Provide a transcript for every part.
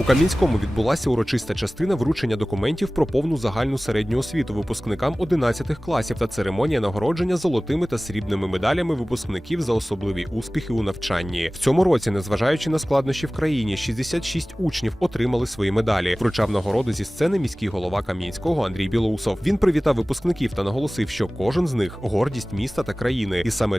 У Кам'янському відбулася урочиста частина вручення документів про повну загальну середню освіту випускникам 11 класів та церемонія нагородження золотими та срібними медалями випускників за особливі успіхи у навчанні. В цьому році, незважаючи на складнощі в країні, 66 учнів отримали свої медалі. Вручав нагороду зі сцени міський голова Кам'янського Андрій Білоусов. Він привітав випускників та наголосив, що кожен з них гордість міста та країни, і саме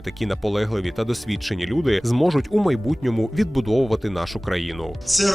такі наполегливі та досвідчені люди зможуть у майбутньому відбудовувати нашу країну. Це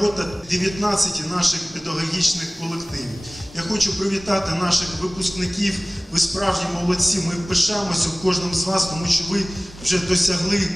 робота 19 наших педагогічних колективів. Я хочу привітати наших випускників. Ви справжні молодці. Ми пишаємося кожним з вас, тому що ви вже досягли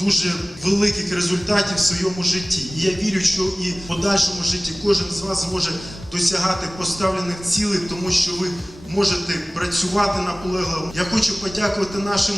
дуже великих результатів в своєму житті. І я вірю, що і в подальшому житті кожен з вас зможе досягати поставлених цілей, тому що ви можете працювати наполегливо. Я хочу подякувати нашим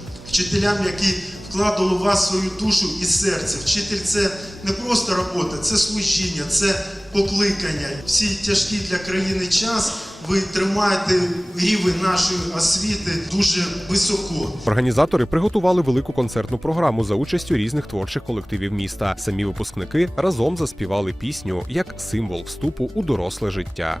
вчителям, які вкладали в вас свою душу і серце. Вчитель це не просто робота, це служіння, це покликання. Всі тяжкі для країни час ви тримаєте рівень нашої освіти дуже високо. Організатори приготували велику концертну програму за участю різних творчих колективів міста. Самі випускники разом заспівали пісню як символ вступу у доросле життя.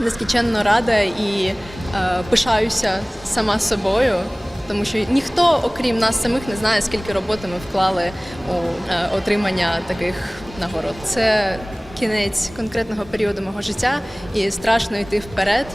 нескінченно рада і е, пишаюся сама собою, тому що ніхто, окрім нас самих, не знає, скільки роботи ми вклали у е, отримання таких нагород. Це кінець конкретного періоду мого життя, і страшно йти вперед.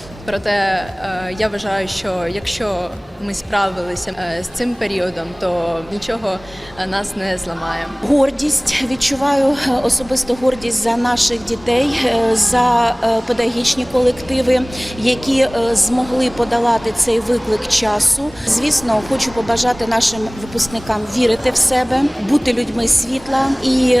Проте е, я вважаю, що якщо ми справилися е, з цим періодом, то нічого е, нас не зламає. гордість. Відчуваю особисто гордість за наших дітей, за педагогічні колективи, які змогли подолати цей виклик часу. Звісно, хочу побажати нашим випускникам вірити в себе, бути людьми світла, і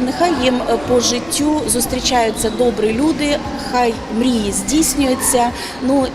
нехай їм по життю зустрічаються добрі люди, хай мрії здійснюються.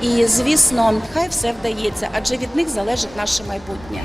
І звісно, хай все вдається, адже від них залежить наше майбутнє.